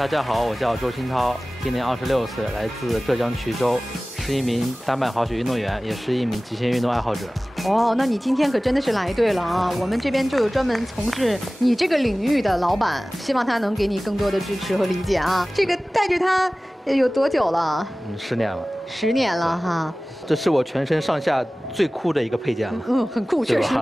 大家好，我叫周新涛，今年二十六岁，来自浙江衢州，是一名单板滑雪运动员，也是一名极限运动爱好者。哦，那你今天可真的是来对了啊！我们这边就有专门从事你这个领域的老板，希望他能给你更多的支持和理解啊。这个带着他有多久了？嗯，十年了。十年了哈。这是我全身上下最酷的一个配件了。嗯，很酷，确实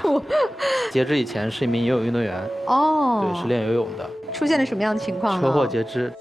酷。截肢以前是一名游泳运动员。哦。对，是练游泳的。出现了什么样的情况？车祸截肢。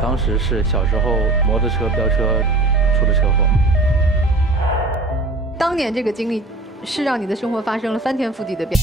当时是小时候摩托车飙车出的车祸。当年这个经历，是让你的生活发生了翻天覆地的变。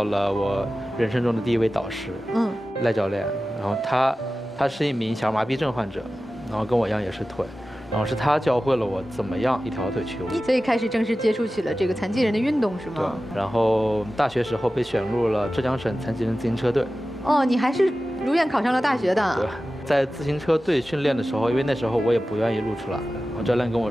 到了我人生中的第一位导师，嗯，赖教练。然后他，他是一名小儿麻痹症患者，然后跟我一样也是腿，然后是他教会了我怎么样一条腿去游。所以开始正式接触起了这个残疾人的运动，是吗？对。然后大学时候被选入了浙江省残疾人自行车队。哦，你还是如愿考上了大学的。对。在自行车队训练的时候，因为那时候我也不愿意露出来，然后教练跟我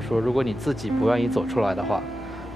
说，如果你自己不愿意走出来的话，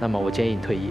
那么我建议你退役。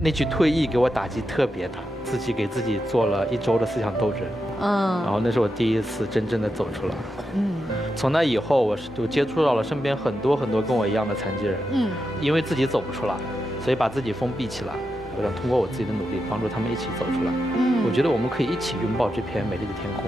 那句退役给我打击特别大，自己给自己做了一周的思想斗争，嗯，然后那是我第一次真正的走出来，嗯，从那以后我是就接触到了身边很多很多跟我一样的残疾人，嗯，因为自己走不出来，所以把自己封闭起来，我想通过我自己的努力帮助他们一起走出来，嗯，我觉得我们可以一起拥抱这片美丽的天空，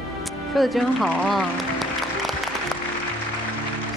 说的真好啊，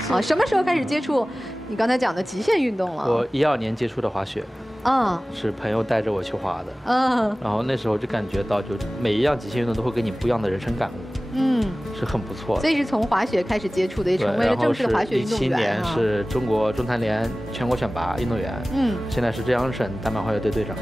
啊，什么时候开始接触你刚才讲的极限运动了？我一二年接触的滑雪。嗯，是朋友带着我去滑的。嗯，然后那时候就感觉到，就每一样极限运动都会给你不一样的人生感悟。嗯，是很不错的。所以是从滑雪开始接触的，也成为了正式的滑雪运动员。一七年是中国中残联全国选拔运动员。嗯，现在是浙江省单板滑雪队队长。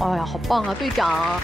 哎呀，好棒啊，队长！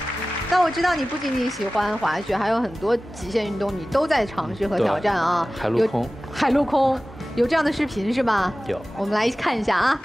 但我知道你不仅仅喜欢滑雪，还有很多极限运动你都在尝试和挑战啊。海陆空。海陆空，有这样的视频是吧？有。我们来看一下啊。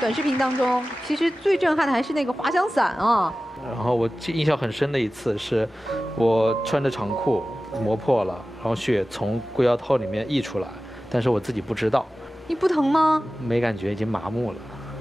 短视频当中，其实最震撼的还是那个滑翔伞啊！然后我记印象很深的一次是，我穿着长裤磨破了，然后血从龟腰套里面溢出来，但是我自己不知道，你不疼吗？没感觉，已经麻木了。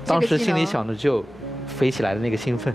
当时心里想的就飞起来的那个兴奋。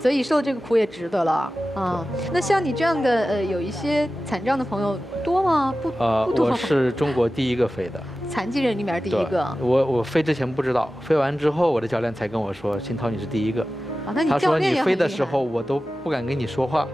所以受这个苦也值得了啊。那像你这样的呃，有一些残障的朋友多吗？不呃，不多我。是中国第一个飞的，残疾人里面第一个啊，我我飞之前不知道，飞完之后我的教练才跟我说，新涛你是第一个。那你他说你飞的时候，我都不敢跟你说话。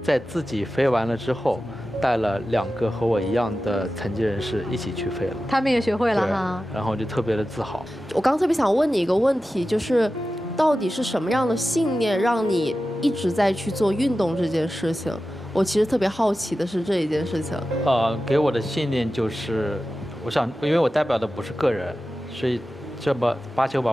在自己飞完了之后，带了两个和我一样的残疾人士一起去飞了。他们也学会了哈。，然后就特别的自豪。我刚特别想问你一个问题，就是到底是什么样的信念让你一直在去做运动这件事情？我其实特别好奇的是这一件事情。呃，给我的信念就是，我想，因为我代表的不是个人，是这么八九百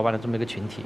万的这么一个群体，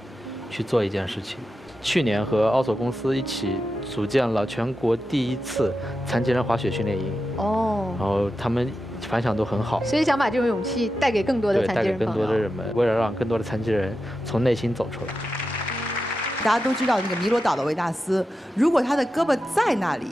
去做一件事情。去年和奥索公司一起组建了全国第一次残疾人滑雪训练营，哦，然后他们反响都很好。所以想把这种勇气带给更多的对，残带给更疾人朋友。多的人们，为了让更多的残疾人从内心走出来。大家都知道那个弥罗岛的维纳斯，如果他的胳膊在那里，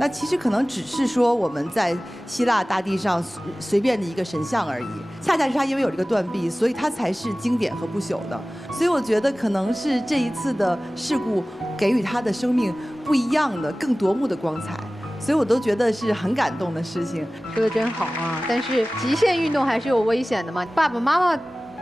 那其实可能只是说我们在希腊大地上随随便的一个神像而已。恰恰是他因为有这个断臂，所以他才是经典和不朽的。所以我觉得可能是这一次的事故给予他的生命不一样的、更夺目的光彩。所以我都觉得是很感动的事情。说的真好啊！但是极限运动还是有危险的嘛，爸爸妈妈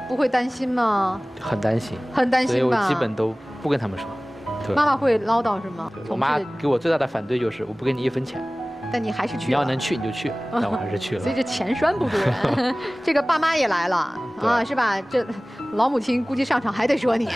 不会担心吗？很担心，很担心所以我？基本都不跟他们说。对，妈妈会唠叨是吗？我妈给我最大的反对就是我不给你一分钱，但你还是去了。你要能去你就去，但我还是去了所以。这钱拴不住人。这个爸妈也来了啊，是吧？这老母亲估计上场还得说你。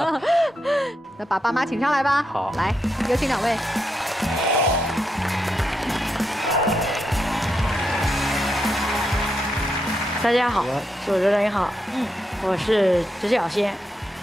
那把爸妈请上来吧。好来，有请两位。大家好，主持人好，嗯，我是直角仙，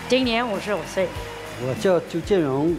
今年五十五岁，我叫周建荣，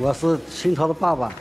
我是新涛的爸爸。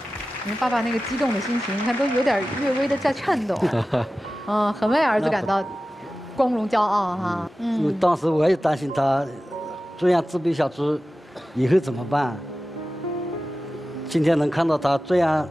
你爸爸那个激动的心情，你看都有点略微的在颤抖。嗯，很为儿子感到光荣骄傲哈。嗯，当时我也担心他这样自卑下去以后怎么办。今天能看到他这样，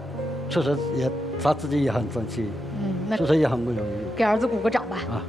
确实也他自己也很争气，嗯，那确实也很不容易给儿子鼓个掌吧。啊。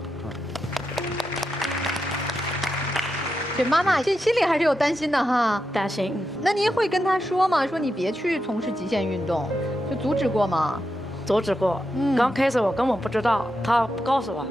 这妈妈心心里还是有担心的哈。担心那您会跟他说吗？说你别去从事极限运动，就阻止过吗？阻止过。嗯刚开始我根本不知道，他不告诉我，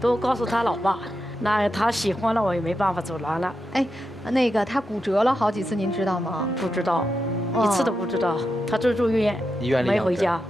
都告诉他老爸，那他喜欢了我也没办法阻拦了，哎，那个他骨折了好几次，您知道吗？不知道，哦一次都不知道，他就住院，医院里，没回家。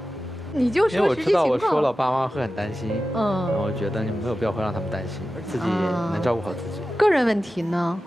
你就因为我说实际情知道我说了，爸妈会很担心，嗯然后觉得你没有必要会让他们担心，自己啊能照顾好自己。个人问题呢，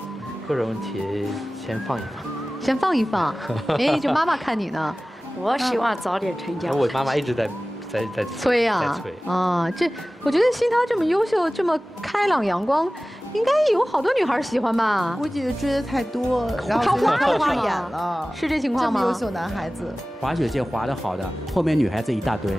个人问题先放一放。先放一放。哎，就妈妈看你呢，我希望早点成家。我妈妈一直在在在催啊催。啊！这我觉得新涛这么优秀，这么开朗阳光，应该有好多女孩喜欢吧？估计追的太多，然后看花了看花眼了。是这情况吗？这么优秀男孩子，滑雪界滑的好的，后面女孩子一大堆。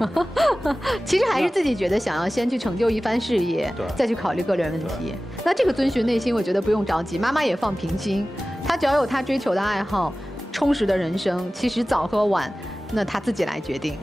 其实还是自己觉得想要先去成就一番事业对，再去考虑个人问题。那这个遵循内心，我觉得不用着急，妈妈也放平心。她只要有她追求的爱好，充实的人生，其实早和晚，那她自己来决定。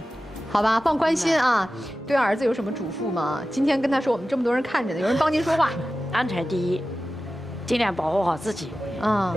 好吧，放宽心啊。对儿子有什么嘱咐吗？今天跟他说，我们这么多人看着呢，有人帮您说话。安全第一，尽量保护好自己。啊，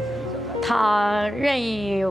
他愿意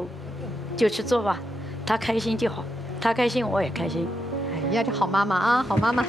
就去做吧，他开心就好，他开心我也开心。哎呀，这好妈妈啊，好妈妈。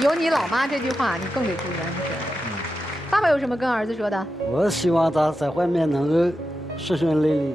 有你老妈这句话，你更得注意安全。爸爸有什么跟儿子说的？我希望他在外面能够顺顺利利，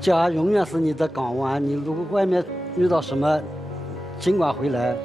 家永远是你的港湾。你如果外面遇到什么，尽管回来，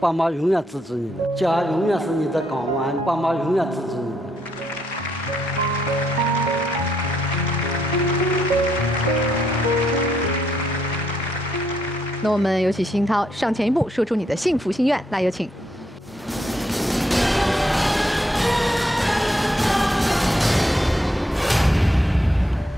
爸妈永远支持你的。家永远是你的港湾，爸妈永远支持你的。那我们有请新涛上前一步，说出你的幸福心愿。来，有请。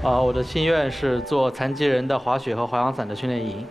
啊，我的心愿是做残疾人的滑雪和滑翔伞的训练营。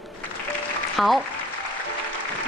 好。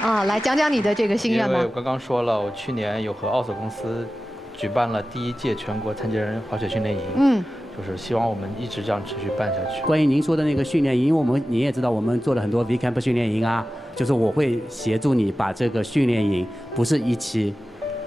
啊，来讲讲你的这个心愿吧因为我。刚刚说了，我去年有和奥索公司举办了第一届全国残疾人滑雪训练营，嗯，就是希望我们一直这样持续办下去。关于您说的那个训练营，因为我们你也知道，我们做了很多 V Camp 训练营啊，就是我会协助你把这个训练营不是一期，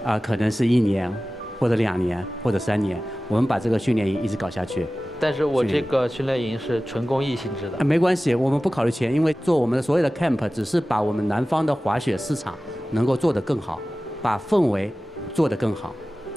啊、可能是一年，或者两年，或者三年，我们把这个训练营一直搞下去。但是我这个训练营是纯公益性质的啊，，没关系，我们不考虑钱，因为做我们的所有的 camp 只是把我们南方的滑雪市场能够做得更好，把氛围做得更好，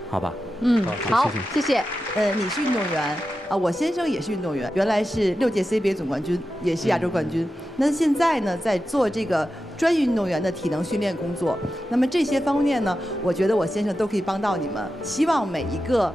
好吧？嗯，好好，谢谢。呃，你是运动员啊，我先生也是运动员，原来是六届 CBA 总冠军，也是亚洲冠军。那现在呢，在做这个专业运动员的体能训练工作。那么这些方面呢，我觉得我先生都可以帮到你们。希望每一个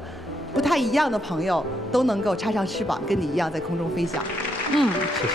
不太一样的朋友都能够插上翅膀，跟你一样在空中飞翔。嗯，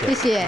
谢谢。谢谢。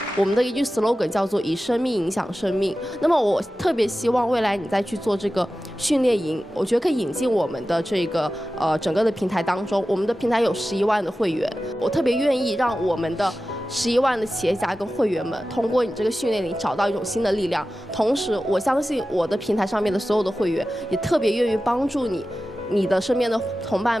我们的一句 slogan 叫做“以生命影响生命”。那么我特别希望未来你再去做这个训练营，我觉得可以引进我们的这个呃整个的平台当中。我们的平台有十一万的会员，我特别愿意让我们的十一万的企业家跟会员们通过你这个训练营找到一种新的力量。同时，我相信我的平台上面的所有的会员也特别愿意帮助你。你的身边的同伴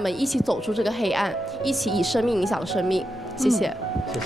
们一起走出这个黑暗，一起以生命影响生命。谢谢。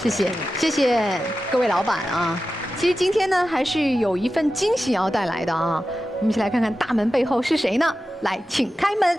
谢谢，谢谢各位老板啊！其实今天呢，还是有一份惊喜要带来的啊！我们一起来看看大门背后是谁呢？来，请开门，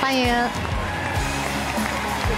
欢迎。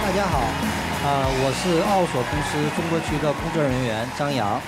大家好，啊、我是奥索公司中国区的工作人员张扬。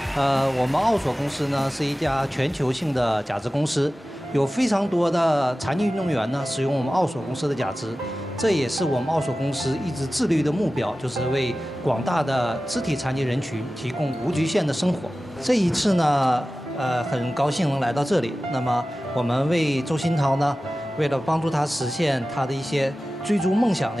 呃，我们奥索公司呢是一家全球性的假肢公司，有非常多的残疾运动员呢使用我们奥索公司的假肢，这也是我们奥索公司一直致力的目标，就是为广大的肢体残疾人群提供无局限的生活。这一次呢，呃，很高兴能来到这里。那么，我们为周新涛呢，为了帮助他实现他的一些追逐梦想的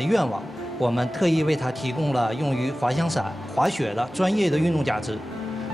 愿望，我们特意为他提供了用于滑翔伞、滑雪的专业的运动假肢。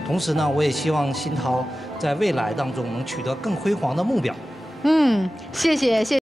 同时呢，我也希望新涛在未来当中能取得更辉煌的目标。嗯，谢谢谢。